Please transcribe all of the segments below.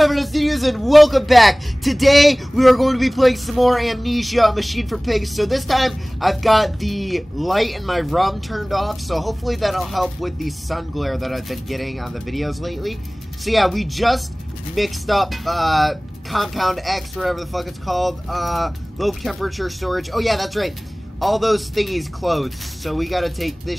Member Studios and welcome back. Today we are going to be playing some more Amnesia Machine for Pigs. So this time I've got the light in my rum turned off. So hopefully that'll help with the sun glare that I've been getting on the videos lately. So yeah, we just mixed up uh, Compound X, whatever the fuck it's called. Uh, low temperature storage. Oh yeah, that's right. All those thingies closed. So we gotta take this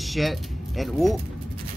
shit and whoop.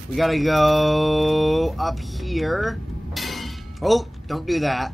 We gotta go up here. Oh, don't do that.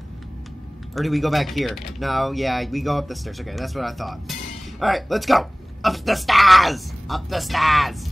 Or do we go back here? No, yeah, we go up the stairs. Okay, that's what I thought. Alright, let's go. Up the stairs! Up the stairs!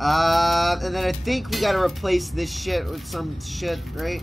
Uh, and then I think we gotta replace this shit with some shit, right?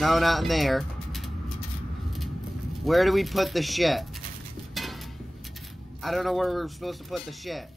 No, not in there. Where do we put the shit? I don't know where we're supposed to put the shit.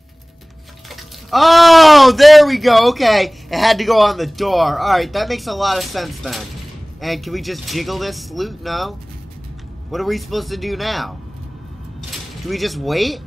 Oh, there we go. Okay. It had to go on the door. Alright, that makes a lot of sense then. And can we just jiggle this loot? No? What are we supposed to do now? Do we just wait?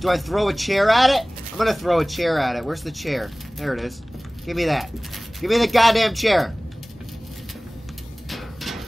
Do I throw a chair at it? I'm gonna throw a chair at it. Where's the chair? There it is. Give me that. Give me the goddamn chair.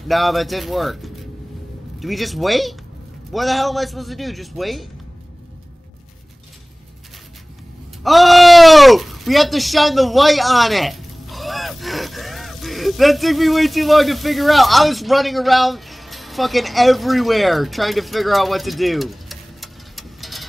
No, that didn't work. Do we just wait? What the hell am I supposed to do? Just wait? Oh! We have to shine the light on it! that took me way too long to figure out. I was running around fucking everywhere trying to figure out what to do.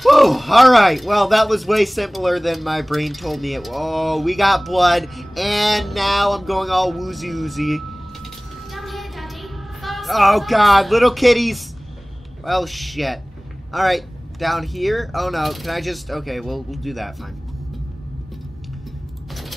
Whew, alright. Well, that was way simpler than my brain told me it Oh, we got blood, and now I'm going all woozy woozy. Oh god, little kitties! Well, shit. Alright, down here? Oh no, can I just... Okay, we'll, we'll do that, fine.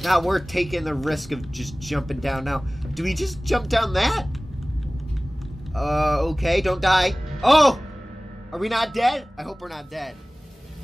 Not worth taking the risk of just jumping down now. Do we just jump down that? Uh, okay, don't die. Oh! Are we not dead? I hope we're not dead.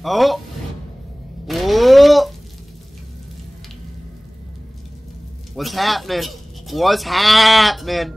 Oh! Oh! What's happening? What's happening?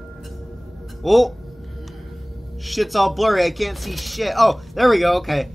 Oh! Shit's all blurry. I can't see shit. Oh, there we go. Okay.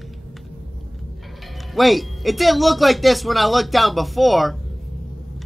Wait, it didn't look like this when I looked down before.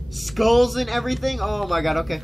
Skulls and everything? Oh my god, okay.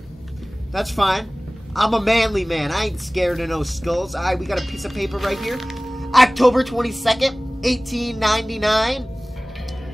That's fine. I'm a manly man. I ain't scared of no skulls. Alright, we got a piece of paper right here. October 22nd, 1899.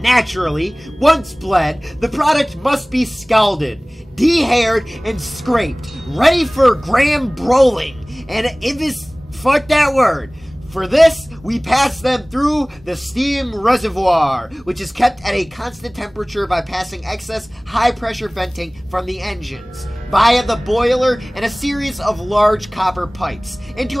Naturally, once bled, the product must be scalded, dehaired, and scraped, ready for gambrelling. And if this, fuck that word, for this, we pass them through the steam reservoir, which is kept at a constant temperature by passing excess high pressure venting from the engines via the boiler and a series of large copper pipes into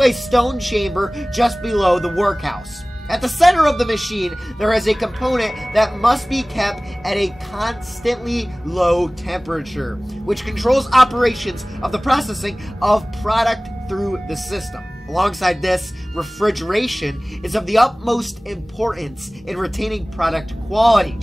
a stone chamber just below the workhouse. At the center of the machine, there is a component that must be kept at a constantly low temperature, which controls operations of the processing of product through the system. Alongside this, refrigeration is of the utmost importance in retaining product quality.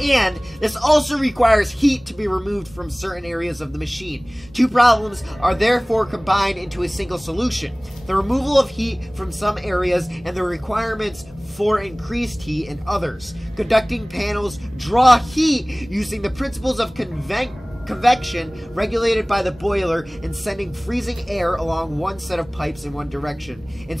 And this also requires heat to be removed from certain areas of the machine. Two problems are therefore combined into a single solution. The removal of heat from some areas and the requirements for increased heat in others. Conducting panels draw heat using the principles of convection convection regulated by the boiler and sending freezing air along one set of pipes in one direction and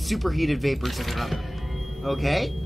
superheated vapors in another. Okay?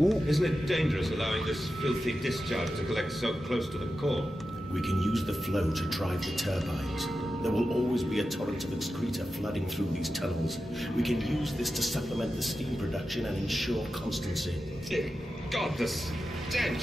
Ooh. Isn't it dangerous allowing this filthy discharge to collect so close to the core? We can use the flow to drive the turbines. There will always be a torrent of excreta flooding through these tunnels. We can use this to supplement the steam production and ensure constancy. Dear God, the stench!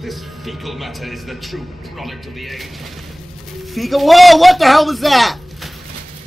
This fecal matter is the true product of the age. Fecal? Whoa, what the hell was that?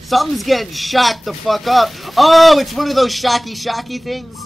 Something's getting shot the fuck up. Oh, it's one of those shocky shocky things.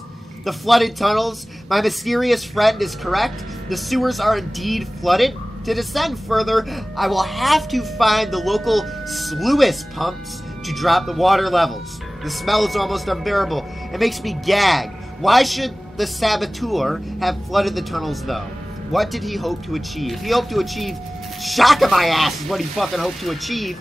The flooded tunnels. My mysterious friend is correct. The sewers are indeed flooded. To descend further, I will have to find the local sluice pumps to drop the water levels. The smell is almost unbearable. It makes me gag. Why should the saboteur have flooded the tunnels though? What did he hope to achieve? He hoped to achieve shock of my ass is what he fucking hoped to achieve.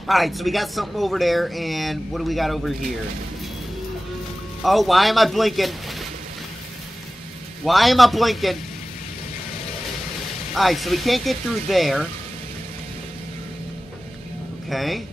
Alright, so we got something over there, and what do we got over here? Oh, why am I blinking? Why am I blinking? Alright, so we can't get through there. Okay.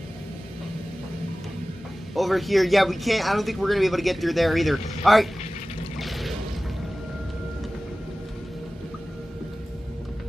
Over here, yeah, we can't. I don't think we're gonna be able to get through there either. All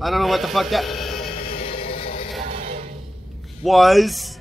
I don't know what the fuck that was.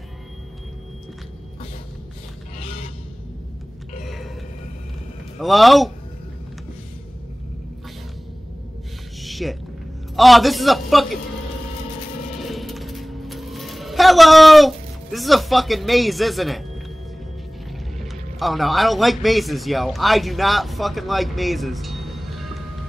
Hello? Shit. Oh, this is a fucking... Hello! This is a fucking maze, isn't it? Oh no, I don't like mazes, yo. I do not fucking like mazes.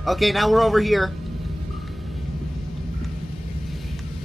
Okay, now we're over here.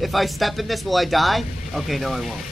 If I step in this, will I die? Okay, no, I won't.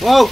Whoa!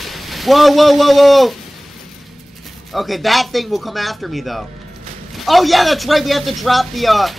Whoa, whoa, whoa, whoa! Okay, that thing will come after me, though. Oh, yeah, that's right. We have to drop the, uh,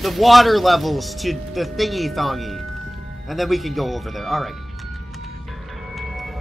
the water levels to the thingy-thongy. And then we can go over there. All right.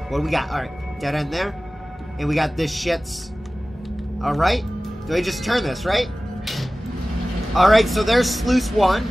What do we got? All right. Dead end there. And we got this shits. All right. Do I just turn this, right? All right, so there's sluice one.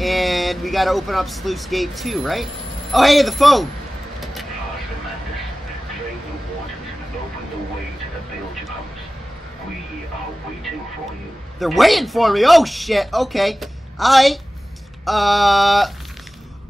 And we got to open up sluice gate two, right? Oh, hey, the phone. They're waiting for me. Oh, shit. Okay. Right. Uh,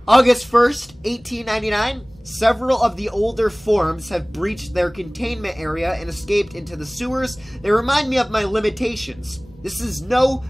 August 1st, 1899. Several of the older forms have breached their containment area and escaped into the sewers. They remind me of my limitations. This is no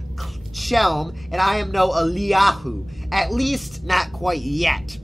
Chelm, and I am no Eliyahu. At least, not quite yet.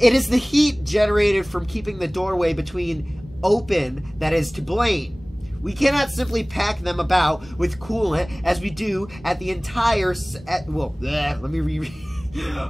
It is the heat generated from keeping the doorway between open that is to blame. We cannot simply pack them about with coolant as we do at the entire. At, well, bleh, let me re.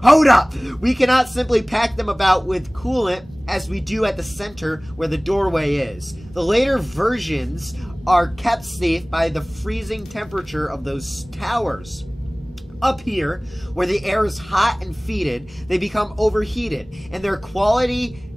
Hold up! We cannot simply pack them about with coolant as we do at the center where the doorway is. The later versions are kept safe by the freezing temperature of those towers. Up here, where the air is hot and fetid, they become overheated, and their quality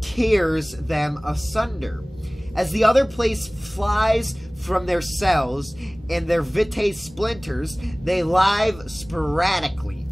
tears them asunder. As the other place flies from their cells and their vitae splinters, they live sporadically.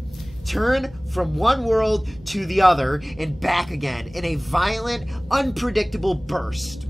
Turn from one world to the other and back again in a violent, unpredictable burst.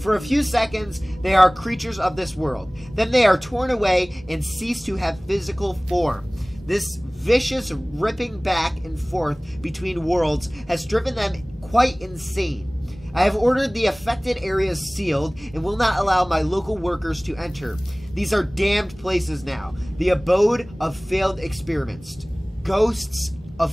For a few seconds, they are creatures of this world. Then they are torn away and cease to have physical form. This vicious ripping back and forth between worlds has driven them quite insane. I have ordered the affected areas sealed and will not allow my local workers to enter. These are damned places now, the abode of failed experiments, ghosts of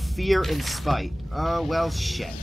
fear and spite. Oh, well, shit.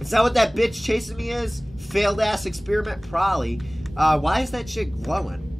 Is that what that bitch chasing me is? Failed ass experiment? Probably. Uh, why is that shit glowing?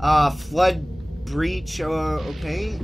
Uh, flood breach, uh, okay.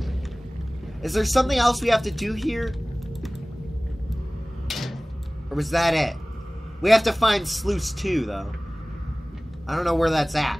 Is there something else we have to do here? Or was that it? We have to find Sluice 2, though. I don't know where that's at.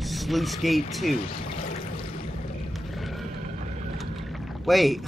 Sluice Gate 2. Wait.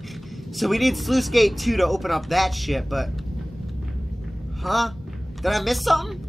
so we need Sluice Gate 2 to open up that shit, but... Huh? Did I miss something?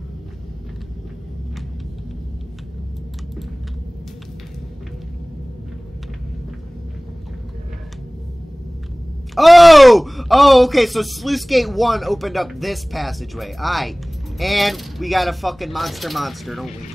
Oh! Oh, okay, so Sluice Gate 1 opened up this passageway. Alright. And we got a fucking monster monster, don't we?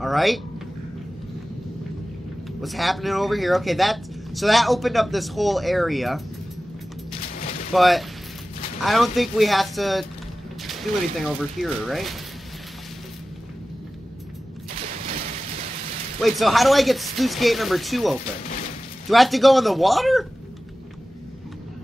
Alright. What's happening over here? Okay, that... So that opened up this whole area. But... I don't think we have to do anything over here, right? Wait, so how do I get sluice gate number two open? Do I have to go in the water?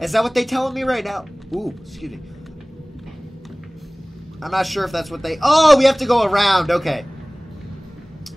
Is that what they telling me right now? Ooh, excuse me. I'm not sure if that's what they... Oh, we have to go around. Okay.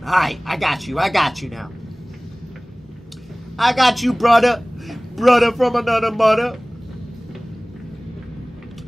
Alright, I got you. I got you now. I got you, brother. Brother from another mother.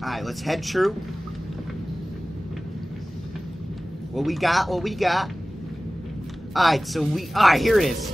Alright, let's head true. What we got, what we got. Alright, so we... Alright, here it is.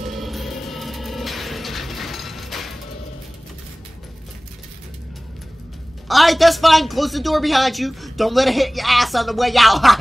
Alright, that's fine. Close the door behind you. Don't let it hit your ass on the way out.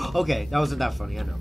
okay, that wasn't that funny, I know.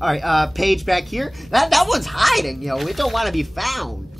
Alright, uh, page back here. That that one's hiding, yo. It don't want to be found.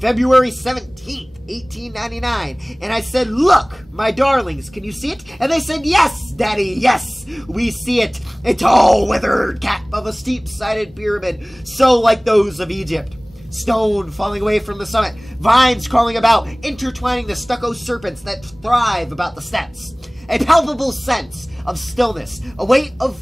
February 17th, 1899. And I said, Look, my darlings, can you see it? And they said, Yes, Daddy, yes, we see it. A tall, withered cap of a steep sided pyramid, so like those of Egypt. Stone falling away from the summit, vines crawling about, intertwining the stucco serpents that thrive about the steps. A palpable sense of stillness, a weight of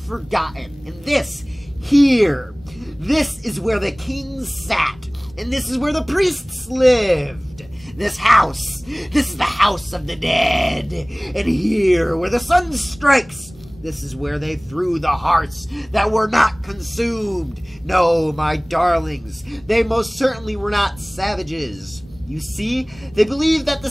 forgotten. And this, here, this is where the kings sat and this is where the priests lived. This house, this is the house of the dead. And here, where the sun strikes, this is where they threw the hearts that were not consumed. No, my darlings, they most certainly were not savages. You see, they believed that the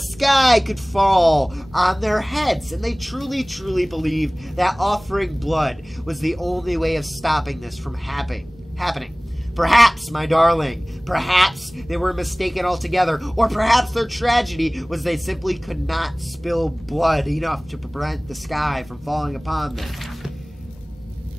sky could fall on their heads, and they truly, truly believed that offering blood was the only way of stopping this from happening. Happening. Perhaps, my darling, perhaps they were mistaken altogether, or perhaps their tragedy was they simply could not spill blood enough to prevent the sky from falling upon them.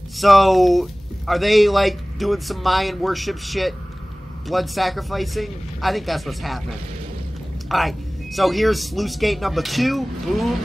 So, are they like doing some Mayan worship shit? Blood sacrificing? I think that's what's happening. Alright, so here's sluice gate number two. Boom.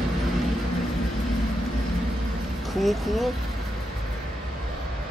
Cool, cool.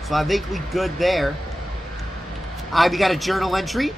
So I think we good there. Uh, we got a journal entry.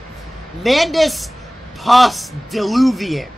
Mandus Postdiluvian.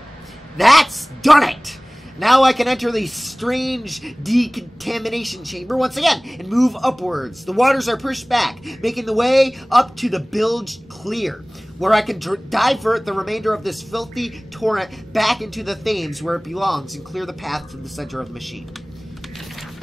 That's done it. Now I can enter the strange decontamination chamber once again and move upwards. The waters are pushed back, making the way up to the bilge clear, where I can divert the remainder of this filthy torrent back into the Thames where it belongs and clear the path to the center of the machine.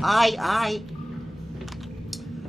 I, I,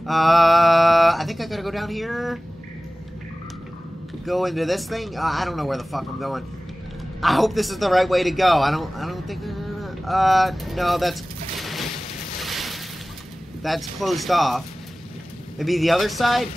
uh, I think I gotta go down here go into this thing? Uh, I don't know where the fuck I'm going. I hope this is the right way to go. I don't. I don't think. Uh, uh no, that's that's closed off. Maybe the other side.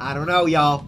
I don't know, y'all.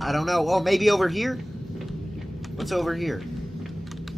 I don't know. Oh, maybe over here. What's over here?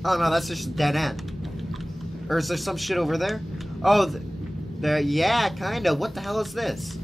Oh no, that's just a dead end. Or is there some shit over there? Oh, there. Yeah, kind of. What the hell is this?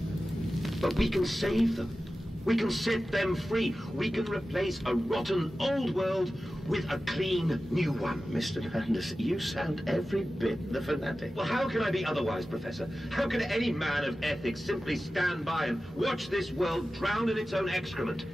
But we can save them. We can set them free. We can replace a rotten old world with a clean new one. Mr. Mandus, you sound every bit the fanatic. Well, how can I be otherwise, Professor? How can any man of ethics simply stand by and watch this world drown in its own excrement?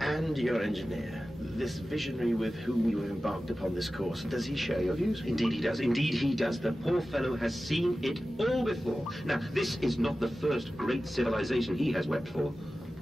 And your engineer this visionary with whom you have embarked upon this course, does he share your views? Indeed he does. Indeed he does. The poor fellow has seen it all before. Now, this is not the first great civilization he has wept for.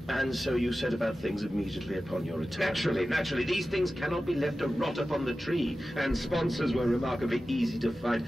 And so you set about things immediately upon your return? Naturally, naturally. These things cannot be left to rot upon the tree. And sponsors were remarkably easy to find.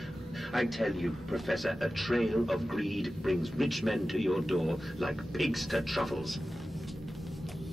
I tell you, Professor, a trail of greed brings rich men to your door like pigs to truffles.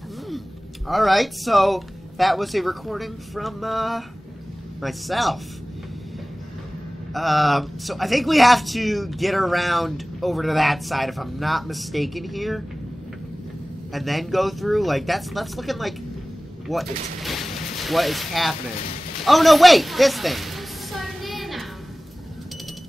Hmm. All right, so that was a recording from uh, myself. Um, so I think we have to get around over to that side, if I'm not mistaken here, and then go through. Like that's that's looking like what is what is happening. Oh no! Wait, this thing. So near now.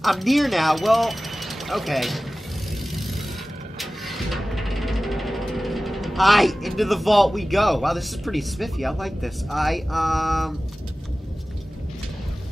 I'm near now. Well, okay. Aye, into the vault we go. Wow, this is pretty spiffy. I like this. I, um...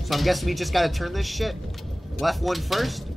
So I'm guessing we just gotta turn this shit. Left one first?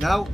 No?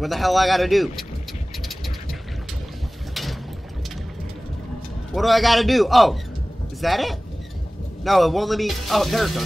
What the hell I gotta do? What do I gotta do? Oh, is that it? No, it won't let me... Oh, there it goes.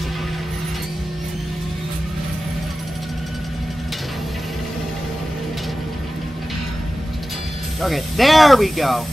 Okay, there we go.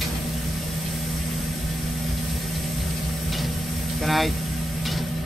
Can I?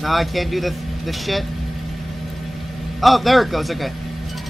No, I can't do the the shit. Oh, there it goes. Okay,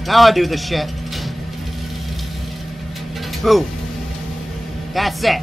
now I do the shit. Boom. That's it.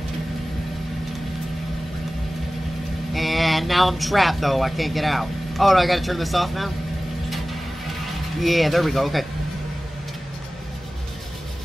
And now I'm trapped, though. I can't get out. Oh, no, I gotta turn this off now? Yeah, there we go. Okay.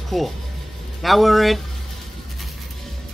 Cool. Now we're in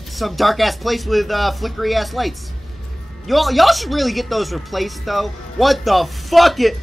some dark ass place with uh, flickery ass lights. Y'all, y'all should really get those replaced though. What the fuck it?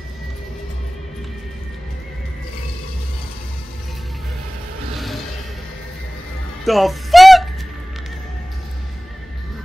The fuck?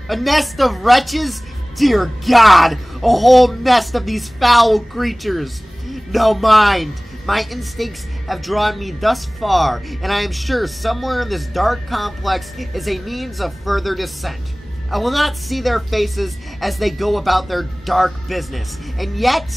A nest of wretches? Dear God, a whole nest of these foul creatures. No mind. My instincts have drawn me thus far, and I am sure somewhere in this dark complex is a means of further descent. I will not see their faces as they go about their dark business, and yet,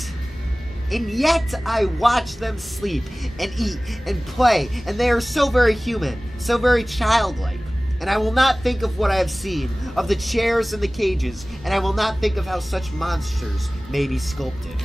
and yet I watch them sleep and eat and play, and they are so very human, so very childlike. And I will not think of what I have seen, of the chairs and the cages, and I will not think of how such monsters may be sculpted.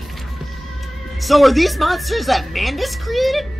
So are these monsters that Mandus created?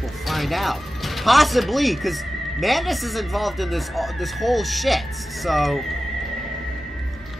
We'll find out. Possibly, because Mandus is involved in this uh, this whole shit. So,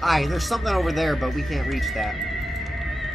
alright, there's something over there, but we can't reach that.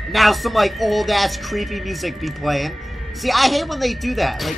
Now some like old ass creepy music be playing. See, I hate when they do that. Like,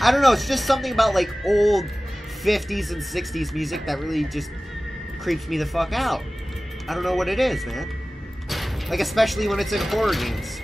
I don't know. It's just something about like old 50s and 60s music that really just creeps me the fuck out. I don't know what it is, man. Like, especially when it's in horror games.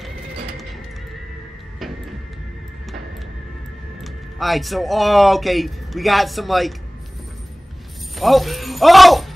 Alright, so, oh, okay. We got some, like... Oh! Oh!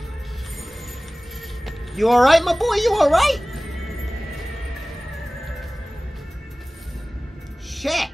You alright, my boy? You alright? Shit!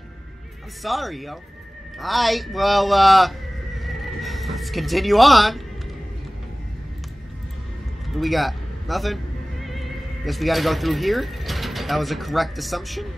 I'm sorry, yo. Alright, well, uh... Let's continue on. What do we got? Nothing? Guess we gotta go through here. That was a correct assumption.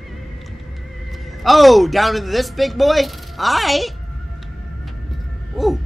Oh, down into this big boy? Alright. Ooh.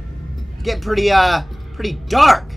Getting pretty, uh, pretty dark.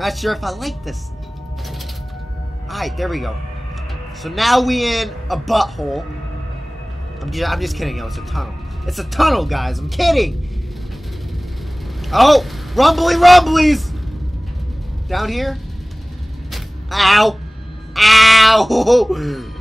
Not sure if I like this. Alright, there we go. So now we in a butthole. I'm just, I'm just kidding, yo. It's a tunnel. It's a tunnel, guys. I'm kidding. Oh, rumbly rumblies. Down here. Ow. Ow.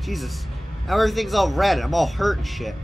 Jesus. Now everything's all red. I'm all hurt and shit.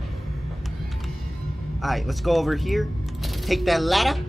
Alright, let's go over here. Take that ladder.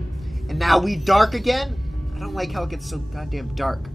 And now we dark again. I don't like how it gets so goddamn dark.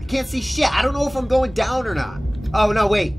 I can't see shit. I don't know if I'm going down or not. Oh, no, wait.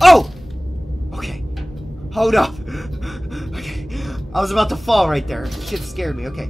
Oh! Okay. Hold up. okay. I was about to fall right there. Shit scared me. Okay.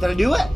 Did I do it?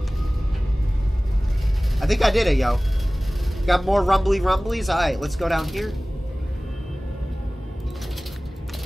I think I did it, yo. Got more rumbly rumblies? Alright, let's go down here.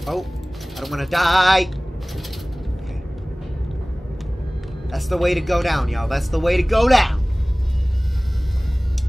Oh, I don't want to die. That's the way to go down, y'all. That's the way to go down.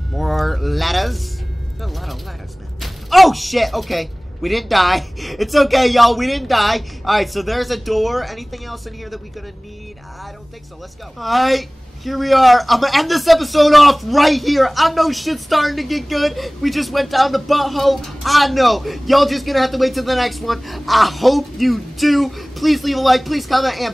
More ladders. There's a lot of ladders, man. Oh, shit. Okay. We didn't die. It's okay, y'all. We didn't die. Alright, so there's a door. Anything else in here that we're gonna need? I don't think so. Let's go. Alright. Here we are. I'm gonna end this episode off right here. I know shit's starting to get good. We just went down the butthole. I know. Y'all just gonna have to wait till the next one. I hope you do. Please leave a like, please comment, and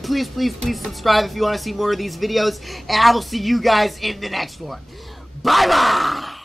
please, please, please subscribe if you want to see more of these videos. And I will see you guys in the next one. Bye-bye!